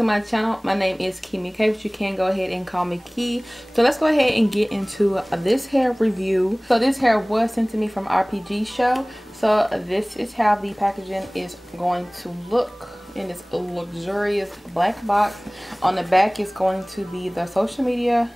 to my channel. My name is Keymee Kay but you can go ahead and call me Key so let's go ahead and get into uh, this hair review. So this hair was sent to me from RPG show. So this is how the packaging is going to look in this luxurious black box. On the back is going to be the social media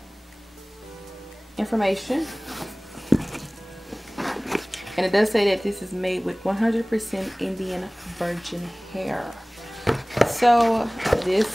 information. And it does say that this is made with 100% Indian virgin hair so this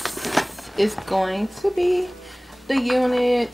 is going to be the unit.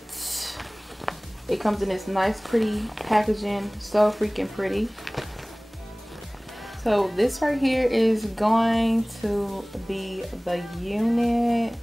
It comes in this nice pretty packaging so freaking pretty. So this right here is going to be the unit.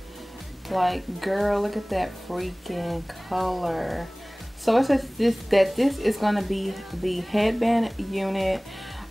Like girl look at that freaking color. So it says this that this is going to be the headband unit.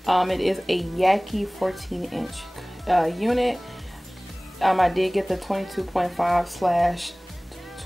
Um, it is a Yaki 14 inch uh, unit um, I did get the 22.5 slash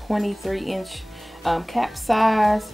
23 inch um, cap size.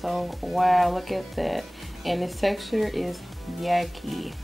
So wow look at that. And the texture is yaki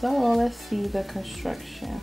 so let's see the construction.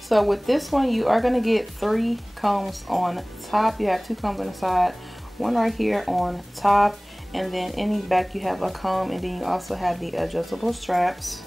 So with this one, you are going to get three combs on top. You have two combs on the side, one right here on top, and then in the back you have a comb, and then you also have the adjustable straps.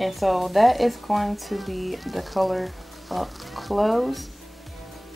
And so that is going to be the color up close,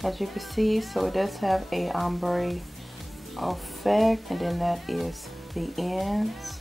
as you can see. So it does have a ombre effect, and then that is the ends.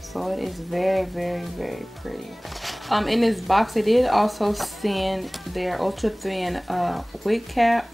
So it is very, very, very pretty. Um, in this box, they did also send their ultra thin uh, wig cap.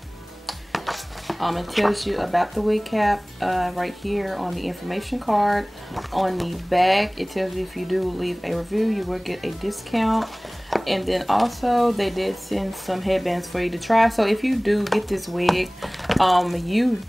Um, it tells you about the wig cap uh, right here on the information card. On the back, it tells you if you do leave a review, you will get a discount. And then also, they did send some headbands for you to try. So if you do get this wig, um, you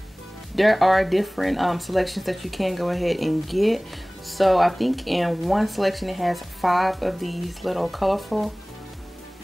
there are different um, selections that you can go ahead and get so I think in one selection it has five of these little colorful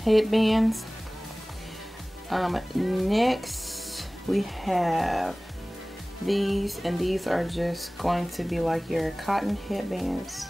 headbands. Um, next we have these and these are just going to be like your cotton headbands.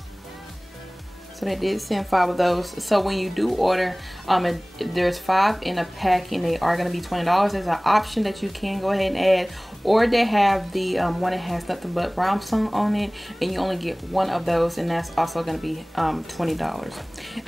So they did send five of those. So when you do order, um, it, there's five in a pack and they are going to be $20. There's an option that you can go ahead and add or they have the um, one that has nothing but rhinestone on it and you only get one of those and that's also going to be um, $20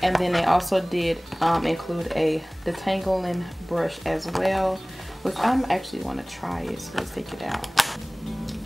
and then they also did um, include a detangling brush as well which I'm actually want to try it so let's take it out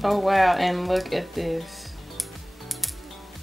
oh wow and look at this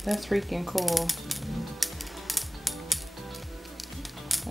that's freaking cool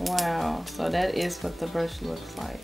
wow. So that is what the brush looks like.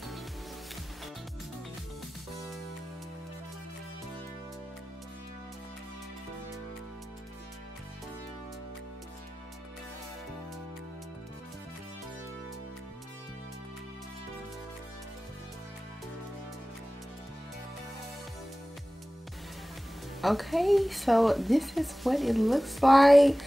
Okay so this is what it looks like.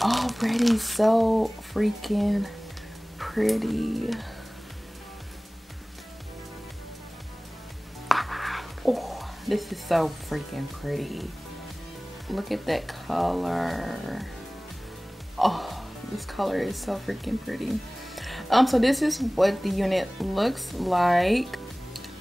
Already so freaking pretty. Oh this is so freaking pretty. Look at that color. Oh this color is so freaking pretty. Um so this is what the unit looks like.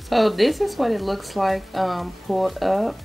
So this is what it looks like um pulled up.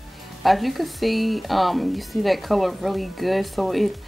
As you can see um, you see that color really good. So it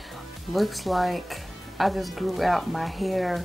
looks like I just grew out my hair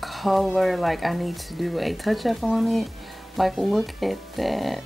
color like I need to do a touch-up on it. Like look at that.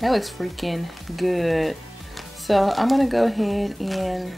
That looks freaking good. So I'm gonna go ahead and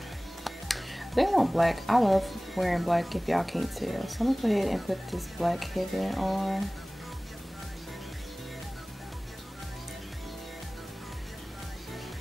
they want black. I love wearing black if y'all can't tell. So I'm gonna go ahead and put this black headband on.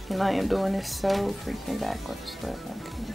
And I am doing this so freaking backwards, but okay.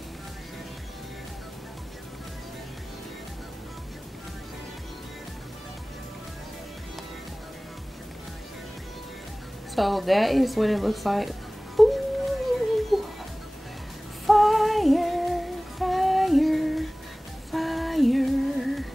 So that is what it looks like. Ooh, fire, fire, fire.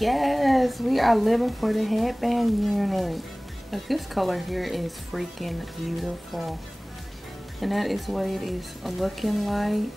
Yes, we are living for the headband unit. Like this color here is freaking beautiful. And that is what it is looking like.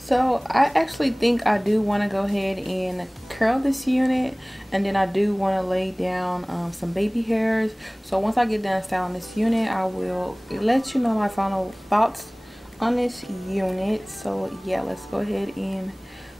So I actually think I do want to go ahead and curl this unit and then I do want to lay down um, some baby hairs. So once I get done styling this unit, I will let you know my final thoughts on this unit. So yeah, let's go ahead and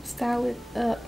style it up.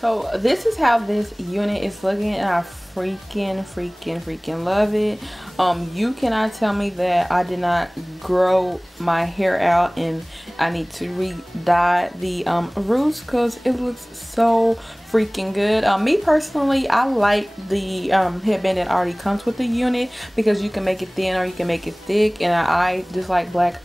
So this is how this unit is looking and i freaking freaking freaking love it. Um you cannot tell me that i did not grow my hair out and i need to re-dye the um roots because it looks so freaking good. Um, me personally i like the um, headband that already comes with the unit because you can make it thin or you can make it thick and i just like black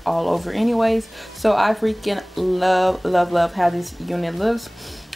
all over anyways. So i freaking love love love how this unit looks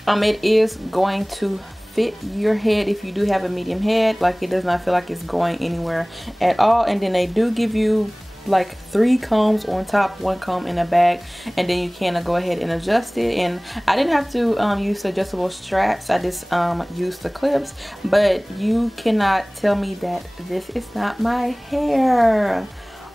um it is going to fit your head if you do have a medium head. Like it does not feel like it's going anywhere at all. And then they do give you like three combs on top one comb in the back and then you can go ahead and adjust it. And I didn't have to um, use adjustable straps. I just um, used the clips. But you cannot tell me that this is not my hair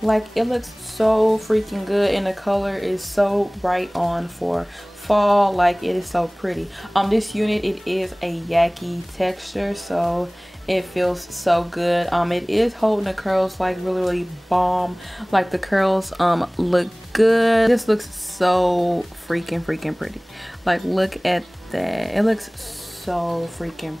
like it looks so freaking good and the color is so bright on for fall. Like it is so pretty. Um this unit it is a yaki texture so it feels so good. Um it is holding the curls like really really bomb. Like the curls um look good. This looks so freaking freaking pretty. Like look at that. It looks so freaking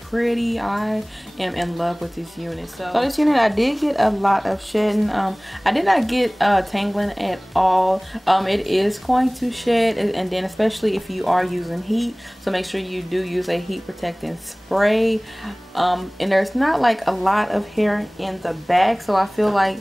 pretty. I am in love with this unit. So, so this unit i did get a lot of shedding um i did not get uh tangling at all. Um it is going to shed and then especially if you are using heat. So make sure you do use a heat protecting spray. Um and there's not like a lot of hair in the back. So i feel like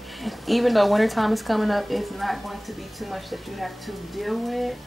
even though wintertime is coming up it's not going to be too much that you have to deal with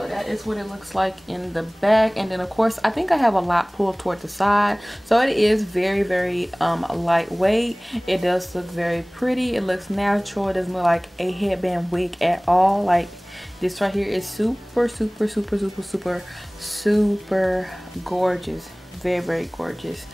so that is what it looks like in the back. And then of course i think i have a lot pulled toward the side. So it is very very um lightweight. It does look very pretty. It looks natural. It doesn't look like a headband wig at all. Like this right here is super super super super super super gorgeous. Very very gorgeous.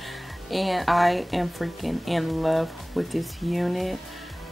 And i am freaking in love with this unit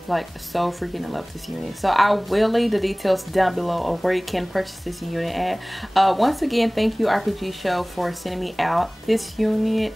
like so freaking in love with this unit. So i will leave the details down below of where you can purchase this unit at. Uh, once again thank you rpg show for sending me out this unit.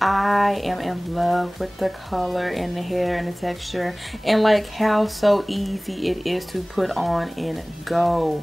I am in love with the color and the hair and the texture and like how so easy it is to put on and go.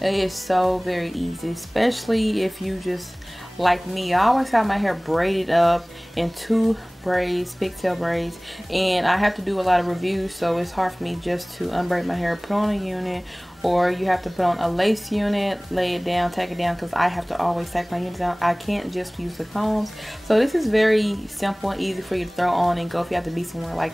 It is so very easy, especially if you just like me. I always have my hair braided up in two braids, pigtail braids, and I have to do a lot of reviews, so it's hard for me just to unbraid my hair, put on a unit, or you have to put on a lace unit, lay it down, take it down, because I have to always take my units down. I can't just use the combs. So this is very simple and easy for you to throw on and go if you have to be somewhere like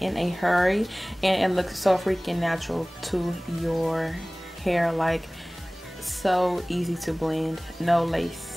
in a hurry, and it looks so freaking natural to your hair, like so easy to blend, no lace.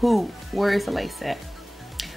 Who? Where is the lace at?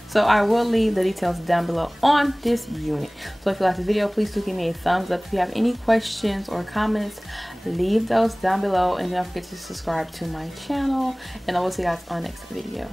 So I will leave the details down below on this unit. So if you like the video, please do give me a thumbs up. If you have any questions or comments, leave those down below. And don't forget to subscribe to my channel. And I will see you guys on next video.